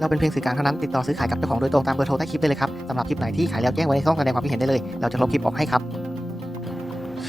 เราเป็นเพียงสื่อกลางเท่านั้นติดต่อซื้อขายกับเจ้าของโดยตรงตามเบอร์โทรใต้คลิปได้เลยครับสำหรับคลิปไหนที่ขายแล้วแจ้งไว้ในช่องแสดงความคิดเห็นได้เลย เราจะลบคลิปออกให้ครับ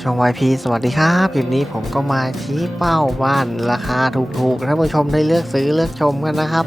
ช่อง YP สวัสดีครับคลิปนี้ผมก็มาชี้เป้าบ้านราคาถูกๆท่านผู้ชมได้เลือกซื้อเลือกชมกันนะครับ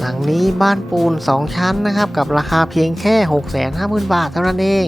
หลังนี้บ้านปูน 2 ชั้นนะครับกับราคาเพียงแค่650,000 บาทเท่านั้นเอง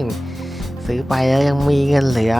ซื้อไปแล้วยังมีเงินเหลือ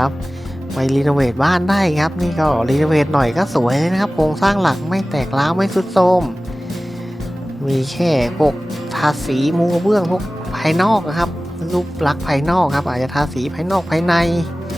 ไปรีโนเวทบ้านได้ครับ นี่ก็รีโนเวทหน่อยก็สวยเลยนะครับโครงสร้างหลักไม่แตกร้าวไม่สุดโทรม มีแค่พวกทาสีมูกระเบื้องพวกภายนอกนะครับ รูปลักษณ์ภายนอกครับ อาจจะทาสีภายนอกภายใน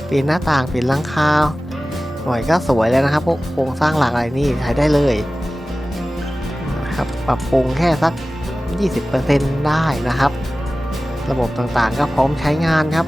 เปลี่ยนหน้าต่างเปลี่ยนหลังคาหน่อยก็สวยแล้วนะครับพวกโครงสร้างหลักอะไรนี่ใช้ได้เลยนะครับปรับปรุงแค่สัก 20%ได้นะครับ ระบบต่างๆก็พร้อมใช้งานครับ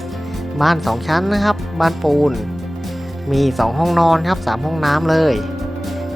บ้าน 2 ชั้นนะครับ บ้านปูน มี 2 ห้องนอนครับ 3 ห้องน้ำเลย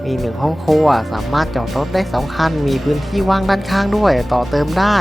มี1ห้องครัวสามารถจอดรถได้2คัน มีพื้นที่ว่างด้านข้างด้วย ต่อเติมได้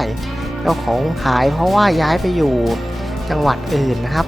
เจ้าของขายเพราะว่าย้ายไปอยู่จังหวัดอื่นนะครับ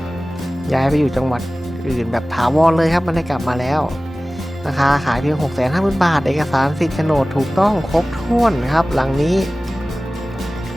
ย้ายไปอยู่จังหวัดอื่นแบบถาวรเลยครับมันได้กลับมาแล้วราคาขายเพียง 6 5 0 0 0 0 บาท เอกสารสิทธิ์โฉนดถูกต้องครบถ้วนนะครับ หลังนี้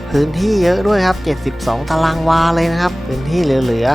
พื้นที่เยอะด้วยครับ 72 ตารางวาเลยนะครับ พื้นที่เหลือ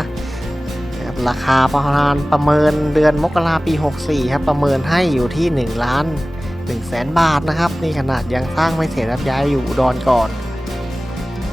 ราคาประมาณประเมินเดือนมกราปี 64 ครับ ประเมินให้อยู่ที่ 1 ล้าน1แสนบาทนะครับ นี่ขนาดยังสร้างไม่เสร็จรับย้ายอยู่ดอนก่อน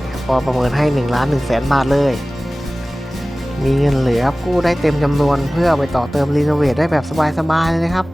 นะครับก็ประเมินให้1ล้าน1แสนบาทเลย มีเงินเหลือครับกู้ได้เต็มจำนวนเพื่อไปต่อเติมรีโนเวทได้แบบสบายๆเลยนะครับ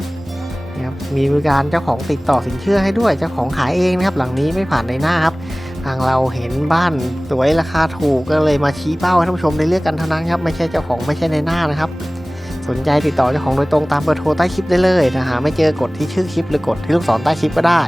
ครับมีบริการเจ้าของติดต่อสินเชื่อให้ด้วย เจ้าของขายเองนะครับ หลังนี้ไม่ผ่านในหน้าครับ ทางเราเห็นบ้านสวยราคาถูกก็เลยมาชี้เป้าให้ท่านผู้ชมได้เลือกกันเท่านั้นครับไม่ใช่เจ้าของไม่ใช่ในหน้านะครับ สนใจติดต่อเจ้าของโดยตรงตามเบอร์โทรใต้คลิปได้เลยถ้าหาไม่เจอกดที่ชื่อคลิปหรือกดที่ลูกศรใต้คลิปก็ได้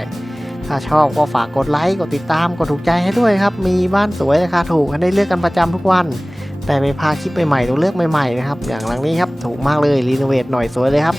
ถ้าชอบก็ฝากกดไลค์กดติดตามกดถูกใจให้ด้วยครับ มีบ้านสวยราคาถูกให้ได้เลือกกันประจำทุกวัน แต่ไม่พาคลิปใหม่ๆตัวเลือกใหม่ๆนะครับอย่างหลังนี้ครับถูกมากเลยรีโนเวทหน่อยสวยเลยครับ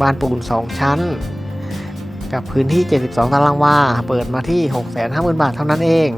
บ้านปูน 2 ชั้น กับพื้นที่ 72 ตารางวา เปิดมาที่ 650,000 บาทเท่านั้นเอง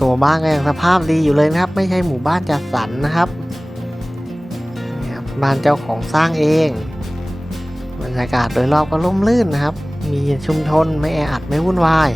ตัวบ้านก็ยังสภาพดีอยู่เลยนะครับ ไม่ใช่หมู่บ้านจัดสรรนะครับนี่ครับบ้านเจ้าของสร้างเอง บรรยากาศโดยรอบก็ร่มรื่นนะครับ มีชุมชนไม่แออัดไม่วุ่นวาย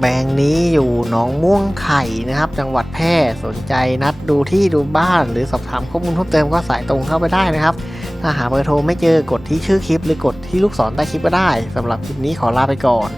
แบงนี้อยู่หนองม่วงไข่นะครับ จังหวัดแพร่ สนใจนัดดูที่ดูบ้าน หรือสอบถามข้อมูลเพิ่มเติมก็สายตรงเข้าไปได้นะครับ ถ้าหาเบอร์โทรไม่เจอกดที่ชื่อคลิป หรือกดที่ลูกศรใต้คลิปก็ได้สำหรับคลิปนี้ขอลาไปก่อน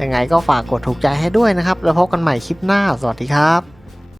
ยังไงก็ฝากกดถูกใจให้ด้วยนะครับ แล้วพบกันใหม่คลิปหน้า สวัสดีครับ